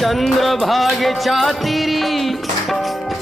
चंद्रभागेच्या तिरी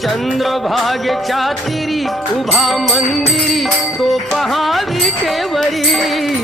चंद्रभागेच्या तिरी उभा मंदिरी तो पहा विटेवरी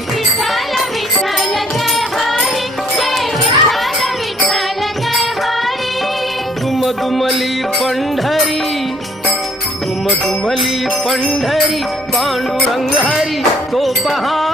विठ्ठल विठ्ठल जय हरी जय विठ्ठल विठ्ठल जय हरी. दुमदुमली पंढरी दुमदुमली पंढरी पांडुरंग हरी तो पहा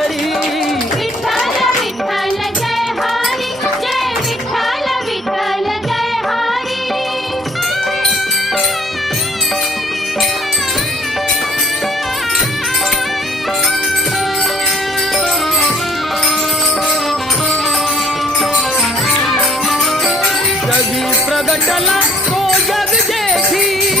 जगी प्रगटला तो जग देखी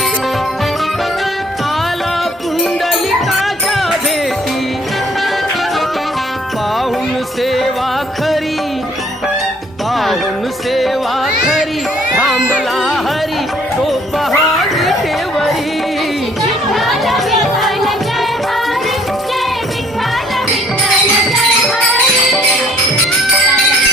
आला पुंडलिकाच्या भेटी. पाहून सेवा खरी पाहून सेवा